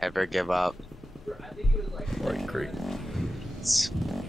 Ever give up? Like Creek.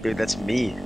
Dude, that's me.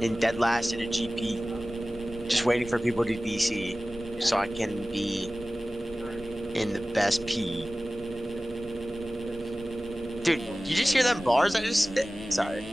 In dead last in a GP, just waiting for people to DC, so I can be in the best P. Dude, you just hear them bars I just spit? Sorry.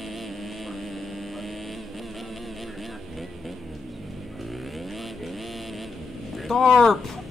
Tharp!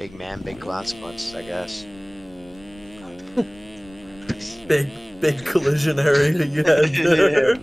Big man, big consequences, I guess. Big, big collision area you had there.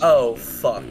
oh, fuck.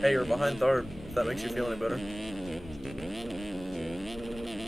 Hey, you're behind Tharp, if that makes you feel any better.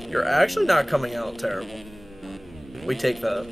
You're actually not coming out terrible. We take that.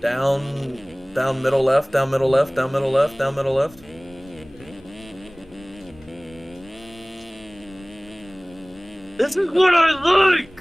Down, down middle left, down middle left, down middle left, down middle left. This is what I like!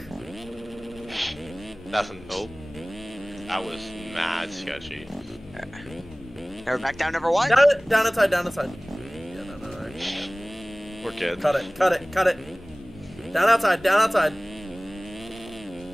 That's a nope. That was mad sketchy. Never back down, never what? Down, down inside, down inside. Yeah, no, no, no. We're good. Cut it, cut it, cut it. Down outside, down outside.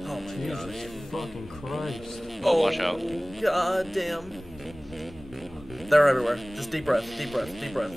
Oh my god. Fucking Christ. Oh, watch out. God damn. They're everywhere. Just deep breath, deep breath, deep breath.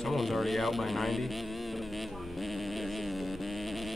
Someone's already out by 90.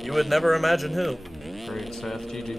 You would never imagine who. Great, Seth. GG.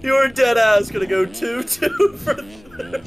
you were dead ass gonna go 2 2 for third.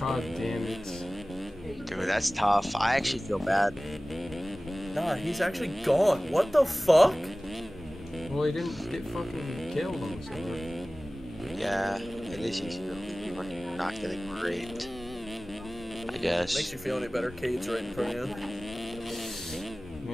God damn it. Dude, that's tough. I actually feel bad. Nah, he's actually gone. What the fuck? Well, he didn't get fucking killed on the server. Yeah, it is easier when you were not getting raped. I guess. Makes you feel any better. Cade's right in front of you.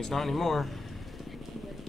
He's not anymore.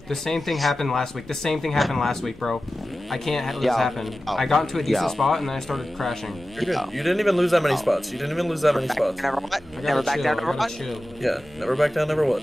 The same thing happened last week. The same thing happened last week, bro. I can't let this Yeah. happen. Oh. I got into a decent Yeah. spot and then I started crashing. You're good. Yeah. You didn't even lose that many Oh. spots. You didn't even lose that many Back- spots. Never what? I Never back chill, down, never what? chill. Yeah, never back down, never what.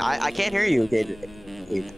I, I can't hear you, Gage. Gage.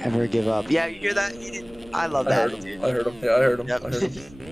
Never give up. Yeah, you hear that? I love I that. heard I heard him. Yeah, I heard him. Yep. I heard him.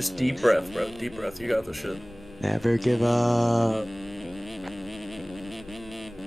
Just deep breath, bro. Deep breath. You got this shit. Never give up.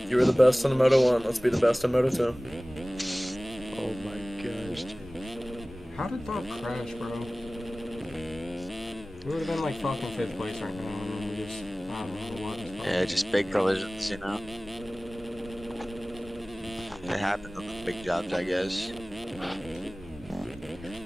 You were the best in the Moto 1. Let's be the best in Moto 2. Oh my gosh. How did Bob crash, bro? We would have been like fucking fifth place right now, and we just I don't know what. is wrong. Yeah, just big collisions, you know. It happened on the big jobs, I guess.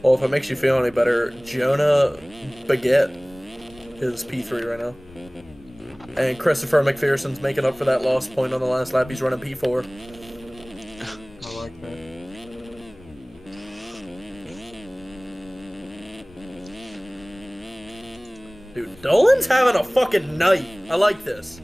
Well, if it makes you feel any better, Jonah Baguette is P3 right now. And Christopher McPherson's making up for that lost point on the last lap. He's running P4. I like that. Dude, Dolan's having a fucking night. I like this.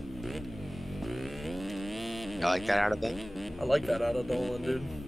You like that out of them? I like that out of Dolan, dude.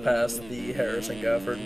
You just passed the Harrison Gafford.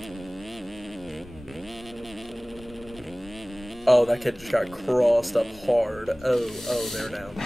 Oh, that kid just got crossed up hard. Oh, oh, they're down.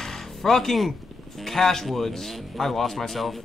Fucking Cash Woods. I lost myself.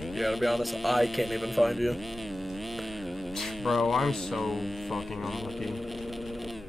You gotta be honest, I can't even find you. Bro, I'm so fucking unlucky.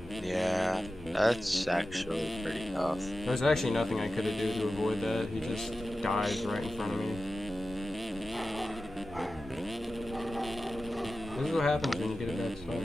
Yeah, that's actually pretty tough. There's actually nothing I could have done to avoid that. He just dies right in front of me. Is what happens when you get a bad start.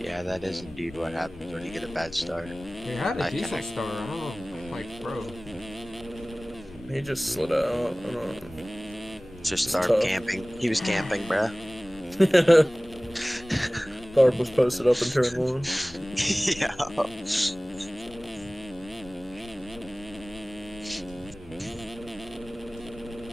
Yeah, that is indeed what happens when you get a bad start. He had a I decent kinda- start. I don't know. Like, bro. He just slid out. I don't know. Just It's start camping. He was camping, bruh. Tharp was posted up in turn one. yeah.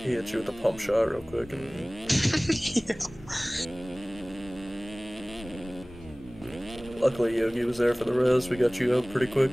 He hit you with a pump shot real quick and luckily Yogi was there for the res. We got you up pretty quick.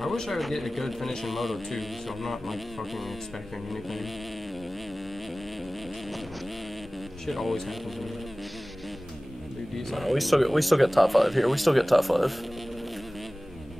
I wish I would get a good finish in Moto 2, so I'm not, like, fucking expecting anything. Shit always happens to me. Do No, we still get we still get top five here. We still get top five.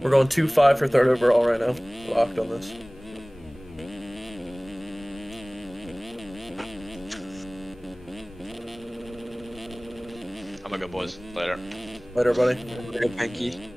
We're going two five for third overall right now. Locked on this. I'm gonna go, boys. Later. Later, buddy. Little Pinky.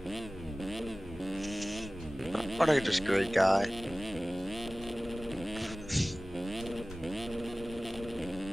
What a just great guy.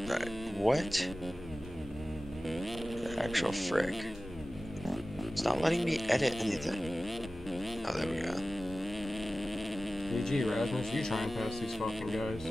Right. What? The actual frick. It's not letting me edit anything. GG, Rasmus, you try and pass these fucking guys.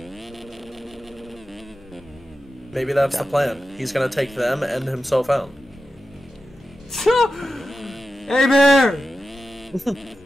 Maybe that's the plan. He's gonna take them and himself out. hey, Bear!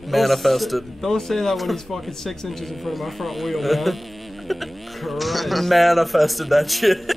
Manifested. Don't say that when he's fucking six inches in front of my front wheel, man. Christ. Manifested that shit.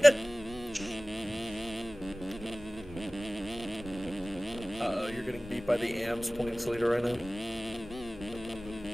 Uh-oh, you're getting beat by the AMS points leader right now.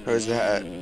Who's that?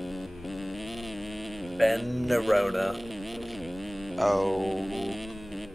Ben Nerona. Oh.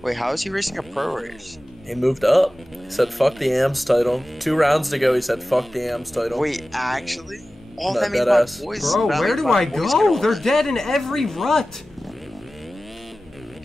Wait, how is he racing a pro race? He moved up. He said, fuck the AMS title. Two rounds to go, he said, fuck the AMS title. Wait, actually? Oh, No, that means dead my ass. boys. Bro, that where do I go? gonna They're win. dead in every rut.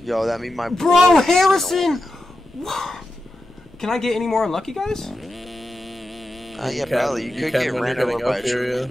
Yo, that means my Bro, Harrison! Can I get any more unlucky guys? Uh, yeah, can- probably. You, could can get when ran you're over by a tree. yeah.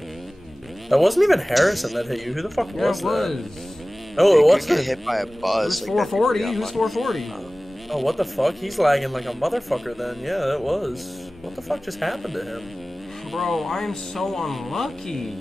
That wasn't even Harrison that hit you. Who the fuck Yeah, was it that? was. Oh, You it could was get hit by a bus. Who's like, 440? pretty Who's 440? Oh, what the fuck? He's lagging like a motherfucker then. Yeah, it was. What the fuck just happened to him? Bro, I am so unlucky.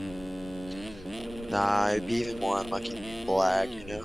Nah, it'd be even more unlucky to black, you know?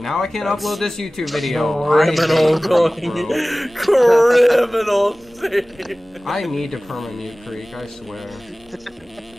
Now I can't That's upload this YouTube video. I Criminal going. Criminal thing. I need to perma mute Creek, I swear.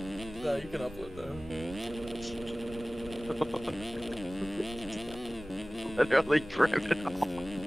No, you can upload that. Literally criminal. Uh,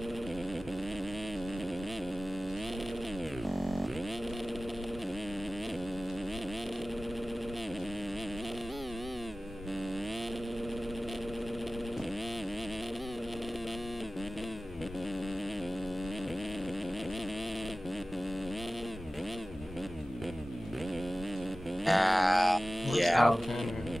yeah. Top 10, right?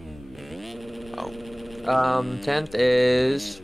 Um, tenth is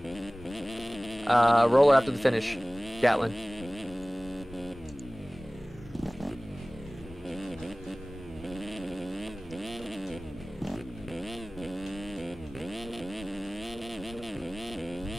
uh, roller after the finish, Gatlin.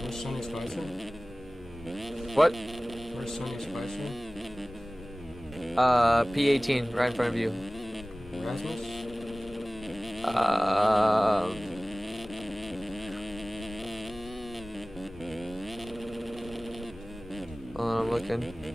Where's Sonny Spicer? What? Where's Sonny Spicer? Uh, P18, right in front of you.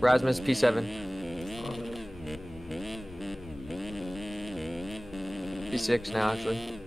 Rasmus P7, Oh, P6 now actually.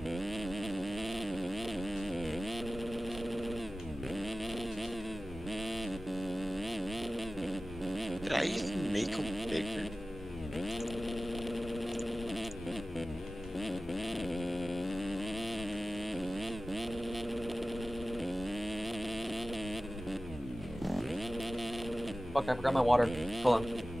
Forgot my water. Hold on.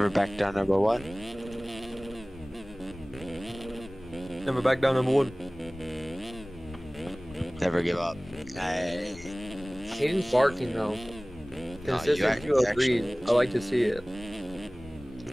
Never back down number one. Never back down number one. Never give up. I, Hayden's barking though. No, Consistent you act- you a actually- oh I like to see it.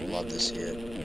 love to see it.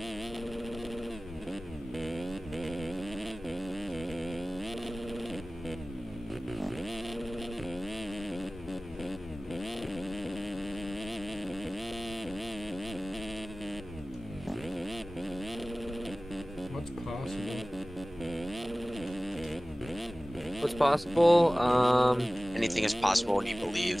Possible? Um, Anything is possible when you believe.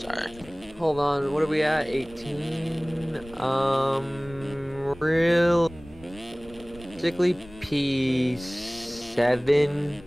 Sorry. hold on. What are we at? 18. Um, realistically, P7,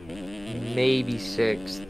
maybe sixth,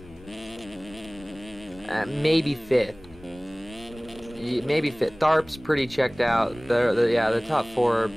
uh, maybe fifth. Maybe fifth. Tharp's pretty checked out. The, the yeah, the top four.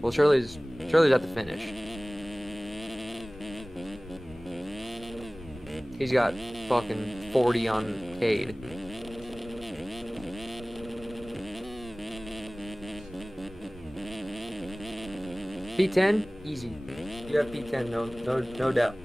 Well, Shirley's Shirley's at the finish. He's got fucking 40 unpaid. P10, easy. You have P10, no, no, no doubt.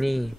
Knee.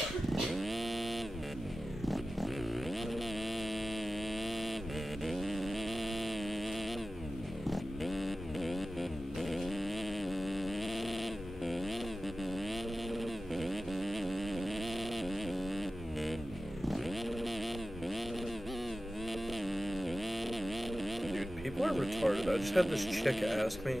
People are retarded. I just had this chick ask me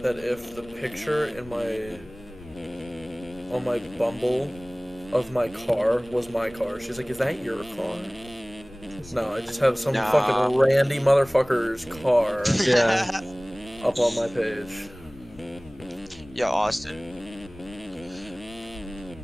that if the picture in my Oh, on my Bumble of my car was my car. She's like, "Is that your car?" No, I just have some Nah. fucking randy motherfucker's car Yeah. up on my page. Yo, Austin.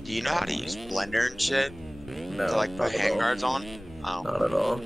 Do you know how to use Blender and shit No, to like put handguards on? Oh, Not at all.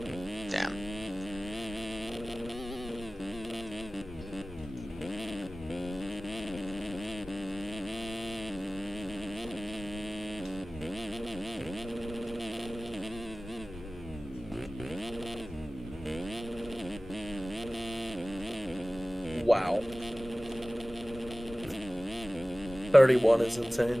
31 is insane.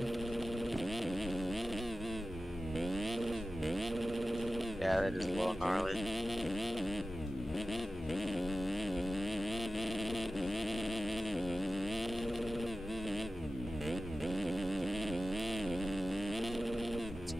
Yeah, that is a little gnarly.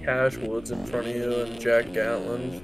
Cash Woods in front of you and Jack Gatlin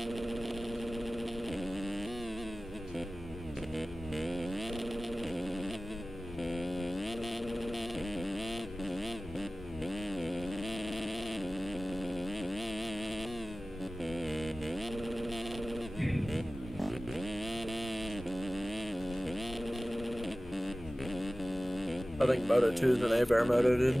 I think Moto 2 is an A Bear Moto, dude.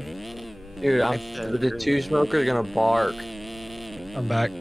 Dude, I'm, the two smokers gonna bark. I'm back.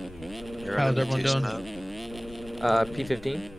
You're How's everyone doing? smoke. Uh, P15.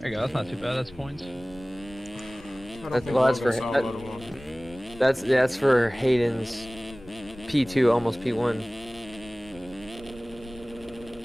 There you go. That's not too bad. That's points. That's- well, that's for- that- That's yeah, that's for Hayden's P2, almost P1.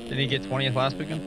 Did he get 20th last weekend?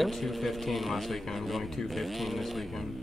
I got I'm Yeah. at 215 last weekend. I'm going 215 this weekend.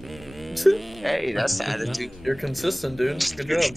Hey, that's the attitude. You're consistent, dude. Good job. I'm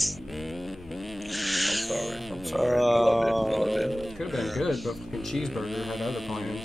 sorry. I'm sorry. I love you. I love you. Could have been good, but fucking cheeseburger had other plans.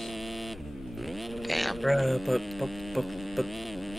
Damn. Bruh, but, but, but, but.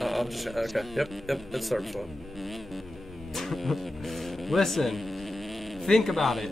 Uh, I'm just. Okay. Yep, yep. It starts slow. Listen, think about it.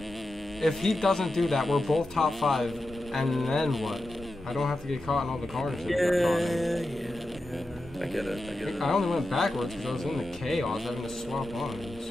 If he doesn't do that, we're both top five And then what? I don't have to get caught in all the corners. Yeah, got caught in. yeah, yeah. I get it. I get it. I only went backwards because I was in the chaos having to swap lines.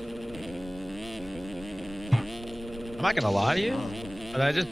I'm not gonna lie to you, but I just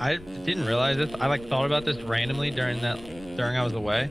I didn't realize this. I like thought about this randomly during that during I was away,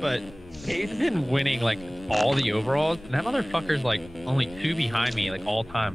but he's been winning like all the overalls, and that motherfucker's like only two behind me like all time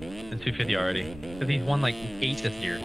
in 250 already, because he's won like eight this year.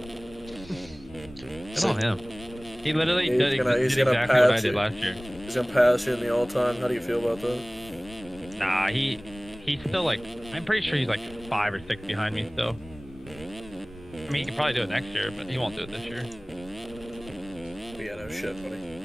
Good on him. He literally He's did, gonna- did he's gonna exactly what I pass did last year. He's gonna pass you in the all time. How do you feel about that? Nah, he he's still like I'm pretty sure he's like five or six behind me still. I mean, he can probably do it next year, but he won't do it this year. But yeah, no shit, buddy.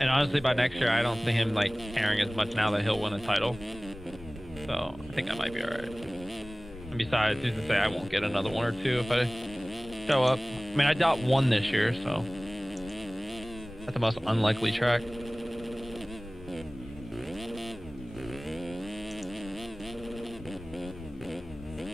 And honestly, by next year, I don't see him like caring as much now that he'll win a title. So I think I might be alright. And besides, who's to say I won't get another one or two if I show up? I mean, I doubt one this year, so that's the most unlikely track.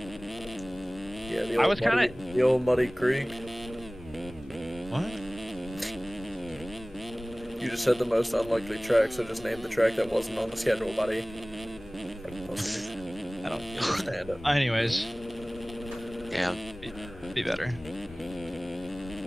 Yeah, the I old was kinda- muddy, the old muddy creek. What? You just said the most unlikely track, so just name the track that wasn't on the schedule, buddy. I don't. Understand it. Anyways, Yeah. be better.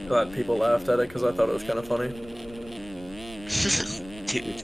Glad people laughed at it because I thought it was kind of funny. Dude.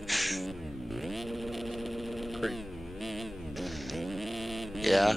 Creek. Yeah.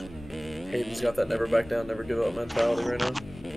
Hayden's got that never back down, never give up mentality right now.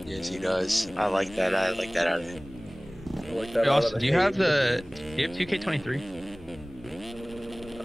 Yes, he does. I like that. I like that out of him. I like that. Hey, Austin, do you have the? Do you have 2K23?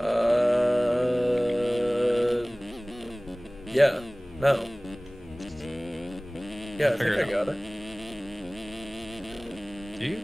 Uh. Yeah. No. Yeah, I Figure think I got it. Do you?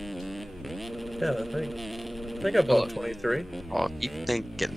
Yeah, I think. I think I bought 23. Oh, you thinking?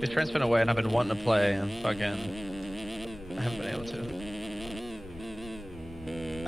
His friend's been away, and I've been wanting to play, and fucking, I haven't been able to.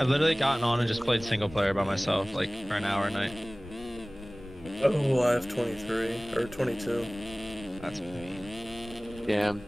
I've literally gotten on and just played single player by myself, like for an hour a night. Oh, I have 23 or 22. That's pain. Damn.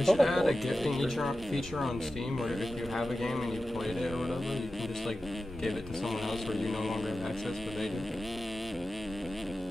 They should add a gifting feature feature on Steam where if you have a game and you played it or whatever, you can just like give it to someone else where you no longer have access, but they do.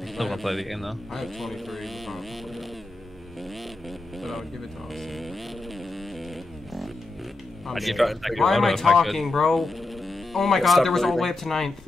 I still want to play the game though. I have 23 before I completed it. But I would give it to Austin. I'm I'd give sorry. you a second Why am I if I talking, bro? Oh my Yeah, god, there was all the way up to ninth.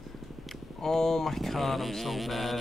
Oh my god, I'm so bad.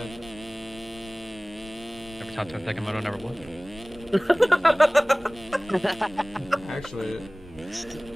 Every top 10 second moto never would. Actually,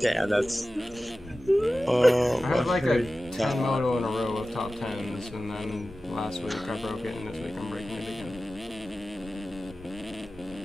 Damn, that's. Oh, I had like a 10 God. moto in a row of top 10s, and then last week I broke it, and this week I'm breaking it again.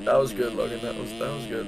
That was good, Logan. That was that was good.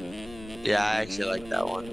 Yeah, I actually like that one.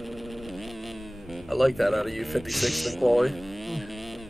I like that out of you, 56 in quality.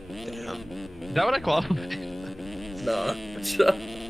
Damn. Is that what I qualified? Nah, he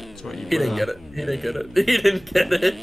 That's what you put didn't on. get it. He didn't get it. He didn't get it.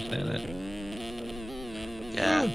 Understand it. Yeah.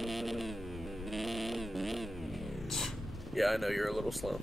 Yeah, I know you're a little slow.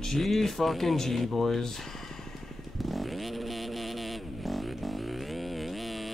G fucking G, boys.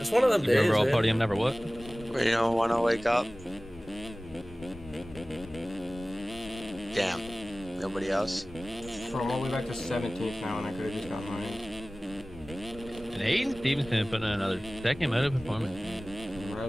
It's one of them Your days. overall eh? podium never would. Wait, you don't want to wake up? Damn. Nobody else? From all the way back to 17th now, and I could have just got mine. And Aiden Stevenson putting in another second moto performance.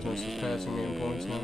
Rasmus is passing me in points now.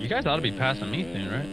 You guys ought to be passing me soon, right?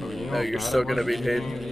Bro, you know, no, you're still gonna be beat at the beginning Hayden. of the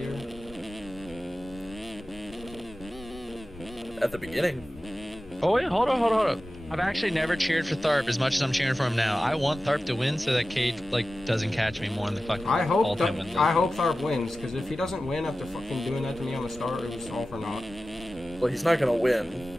year? At the beginning. Oh wait, hold on, hold on, hold on. I've actually never cheered for Tharp as much as I'm cheering for him now. I want Tharp to win so that Cade like doesn't catch me more in the fucking I hope all-time Th- I hope Tharp wins, because if he doesn't win after fucking doing that to me on the start, it was all for naught. Well, he's not gonna win,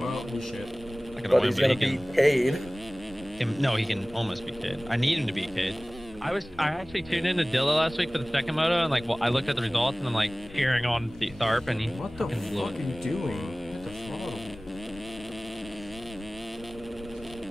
Well, he should. Not gonna but win, he's but gonna he beat can, Cade. him- No, he can almost beat Cade. I need him to beat Cade. I was I actually tuned into Dilla last week for the second moto and like well, I looked at the results and I'm like cheering on the Tharp and he What the fucking fuck it. are you doing? What the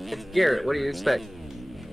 fuck? It's Garrett. What do you expect?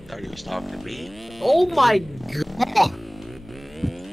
Thought he was talking to me. Oh my god!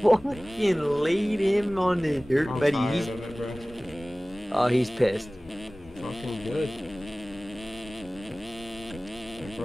fucking laid him on the dirt, I'm buddy. Oh, he's pissed. Fucking good.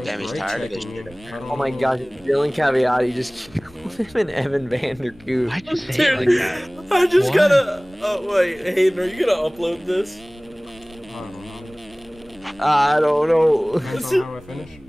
Damn, he's tired of this shit. you. I don't Oh my god, Dylan Caviati just killed him and Evan Vanderkoop. Why'd you Dude. like that? I just What? gotta. Oh wait, Hayden, are you gonna upload this? I don't know. I don't know. How I finish.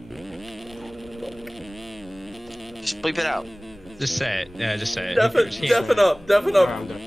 Just bleep it out. Just say it. Yeah, just say it. Def it, Can't- def it up, def up. I'm done.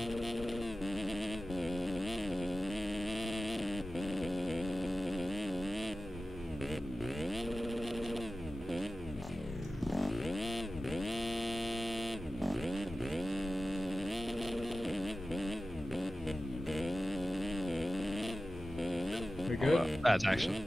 We good? That's actually.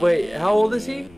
Wait, how old is he?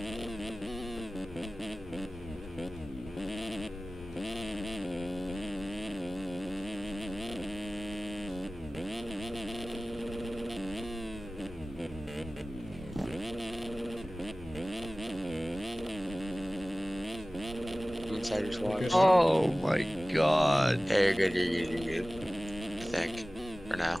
Insider's watch. Oh my god. Yeah, you're good, you're good, you're good. I think. For now.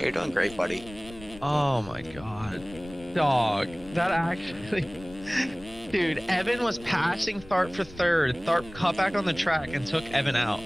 You're doing great, buddy. Oh my god. Dog. That actually. Dude, Evan was passing Tharp for third. Tharp cut back on the track and took Evan out.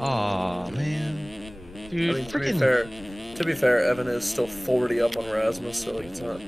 Oh man. I Dude, mean, to be freaking. fair, to be fair, Evan is still 40 up on Rasmus, so like it's not.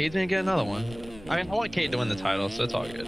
Huh, Cade's gonna get another one. I mean, I want Cade to win the title, so it's all good.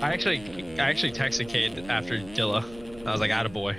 I actually, I actually texted Cade after Dilla. I was like, "Atta boy,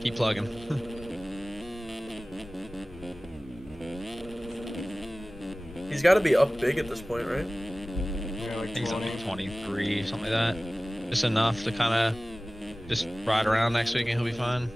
keep plugging." He's got to be up big at this point, right? Yeah, I like think he's 20. like 23, something like that. Just enough to kind of just ride around next week, and he'll be fine.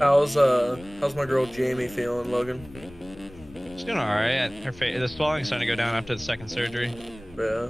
How's uh, how's my girl Jamie feeling, Logan? She's doing all right. Her face, the swelling's starting to go down after the second surgery. Yeah.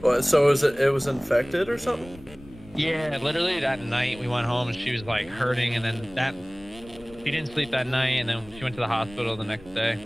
What? So is it? It was infected or something? Yeah, literally that night we went home and she was like hurting, and then that she didn't sleep that night, and then she went to the hospital the next day.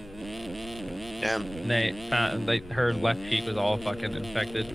Damn. And they found like her left cheek was all fucking infected.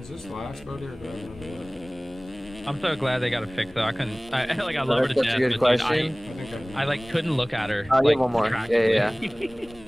Is this last Bodie or I'm so glad they got it fixed though. I couldn't. I like I love her to That's death. a good but, dude. I I, I, I like couldn't look at her. I'll like, give one more. Yeah, yeah, attractively.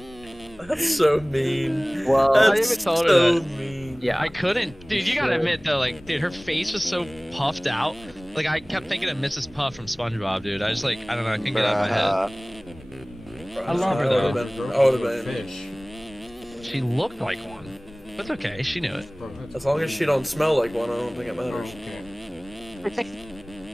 That's so mean. Well, I That's even told her so that. mean. yeah. I couldn't, dude. You gotta Sure. admit though, like, dude, her face was so puffed out. Like I kept thinking of Mrs. Puff from SpongeBob, dude. I just like I don't know, I couldn't get it out of my head. I love her, I though. would've been. I would have been. Fish. She looked like one. That's okay. She knew it. As long as she don't smell like one, I don't think it matters. Okay.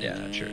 Yeah, sure.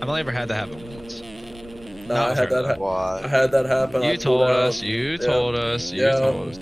I've only ever had to happen once. No, No, I had fair that. Ha- What? I had that happen. I You pulled told us. You told us. You Yeah. told us.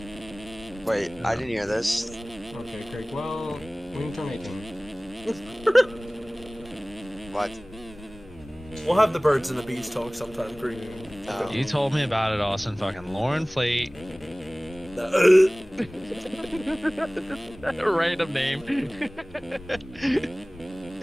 Wait, I didn't hear this. Okay, Craig. Well, when you turn 18. What? We'll have the birds and the bees talk sometime, Green. Oh. You told me about it, Austin. Fucking Lauren Flate. Random name.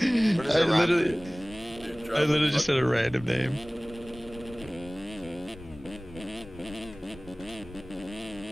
I literally, I literally just said a random name.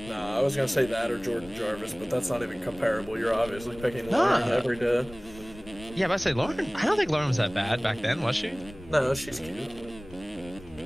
Nah, I was gonna say that or Jordan Jarvis, but that's not even comparable. You're obviously picking Nah. Lauren every day. Yeah, but I say Lauren. I don't think Lauren was that bad back then, was she? No, she's cute.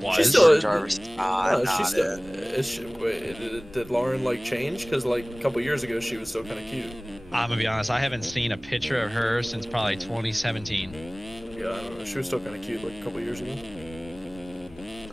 Was. She's still- Jarvis. Ah, no, she's still. Is she, wait, did, did Lauren like change? Because like a couple years ago, she was still kind of cute. I'm gonna be honest. I haven't seen a picture of her since probably 2017. Yeah, I don't know. She was still kind of cute like a couple years ago.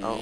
Oh,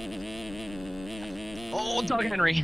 Oh, Doug Henry.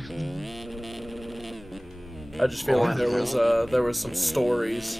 I just feel like there Lauren was uh there was some stories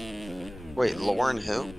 Wait, Lauren who?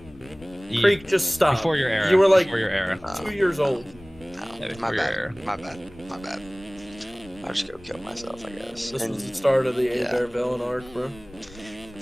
You- Creek, just stop. Before your era. You were like before your era. Two years old. Oh, my before bad. era. My bad. My bad. I'll just go kill myself, I guess. This And- was the start of the A yeah. Bear villain arc, bro.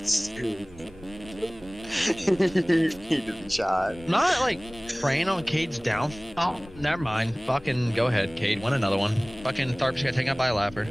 he didn't shot. I'm not like praying on Cade's down. Oh, never mind. Fucking go ahead, Cade. Win another one. Fucking Tharp just got taken out by a lapper.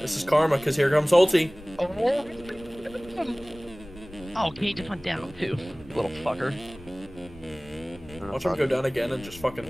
This is karma, cause here comes Ulti. Oh. oh, Cade just went down too. Little fucker. Watch him go down again and just fucking.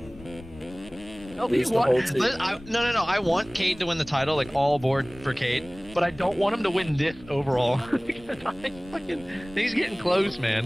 No, Lose you the want- whole I- no, no, no. I want Cade to win the title, like all aboard for Cade, but I don't want him to win this overall. because I fucking, he's getting close, man.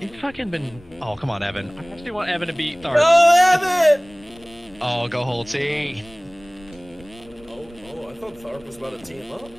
He's fucking been. Oh, come on, Evan. I actually want Evan to beat Tharp. Oh, Evan! Oh, go Holtzy. Oh, oh, I thought Tharp was about to team up.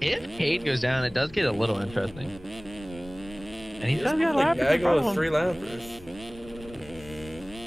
If Cade goes down, it does get a little interesting. And he's He got a like lap in Gaga front with three lappers.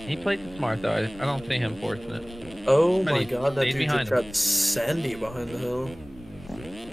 He played it smart though. I, I don't see him forcing it. Oh But my god, that dude behind just got Sandy behind the hill.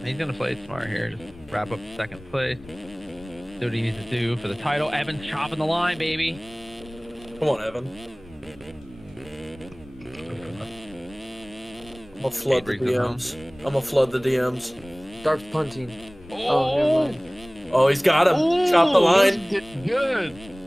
He's gonna play it smart here. Just wrap up second place. Do what he needs to do for the title. Evan's chopping the line, baby. Come on, Evan. I'm gonna flood the brings it home. DMs. I'm gonna flood the DMs. Dark's punting. Oh, never oh! mind. Oh, he's got him. Chop the line. Good.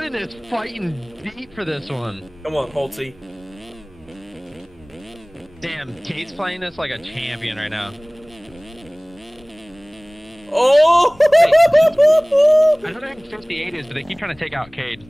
Evan is fighting deep for this one. Come on, Holtzy. Damn, Kate's playing this like a champion right now. Oh! I don't know who 58 is, but they keep trying to take out Cade.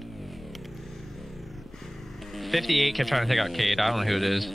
58 kept trying to take out Cade. I don't know who it is.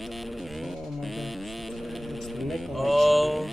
Oh my god. It's the oh